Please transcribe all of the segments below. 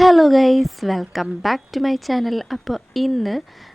Hello guys welcome back to my channel അപ്പോൾ ഇന്ന്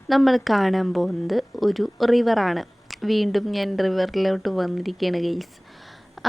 നമ്മൾ കാണാൻ പോകുന്നത് ഒരു റിവറാണ് വീണ്ടും ഞാൻ റിവറിലോട്ട് വന്നിരിക്കുകയാണ് ഗൈസ്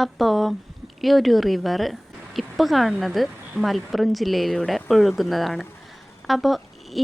അപ്പോൾ ഈ ഒരു റിവർ ഇപ്പോൾ കാണുന്നത് മലപ്പുറം ജില്ലയിലൂടെ ഒഴുകുന്നതാണ്. അപ്പോൾ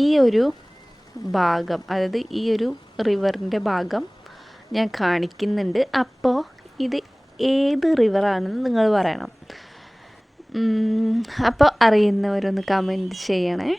ഈ ഒരു ഭാഗം അതായത് ഈ ഒരു റിവറിന്റെ ഭാഗം ഞാൻ കാണിക്കുന്നുണ്ട്. അപ്പോൾ ഇത് ഏത് റിവറാണെന്ന് നിങ്ങൾ പറയണം. അപ്പോൾ അറിയുന്നവരൊന്ന് കമന്റ് ചെയ്യണേ.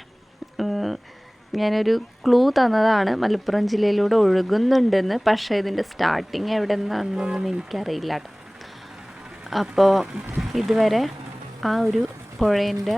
ഞാനൊരു ക്ലൂ തന്നതാണ്. മലപ്പുറം ജില്ലയിലൂടെ ഒഴുകുന്നുണ്ടെന്ന്. പക്ഷേ ഇതിന്റെ സ്റ്റാർട്ടിങ് എവിടെ നിന്നാണെന്നൊന്നും എനിക്കറിയില്ല കേട്ടോ അപ്പോൾ ഇതുവരെ ആ ഒരു പുഴേന്റെ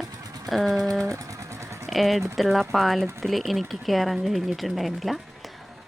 അടുത്തുള്ള പാലത്തിൽ എനിക്ക് കയറാൻ കഴിഞ്ഞിട്ടുണ്ടായിരുന്നില്ല.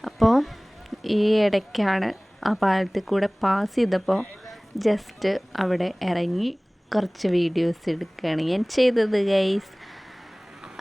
അപ്പോൾ ഈ ഇടയ്ക്കാണ് ആ പാലത്തിൽ കൂടെ പാസ് ചെയ്തപ്പോൾ ജസ്റ്റ് അവിടെ ഇറങ്ങി. കുറച്ച് വീഡിയോസ് എടുക്കുകയാണ് ഞാൻ ചെയ്തത് ഗൈസ്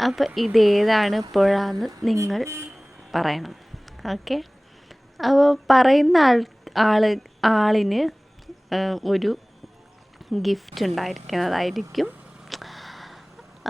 അപ്പോൾ ഇതേതാണ് ഇപ്പോഴാന്ന് നിങ്ങൾ പറയണം. ഓക്കെ അപ്പോൾ പറയുന്ന ആൾ ആൾ ആളിന് ഒരു ഗിഫ്റ്റ് ഉണ്ടായിരിക്കുന്നതായിരിക്കും.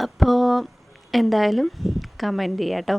അപ്പോൾ എന്തായാലും കമന്റ് ചെയ്യാം കേട്ടോ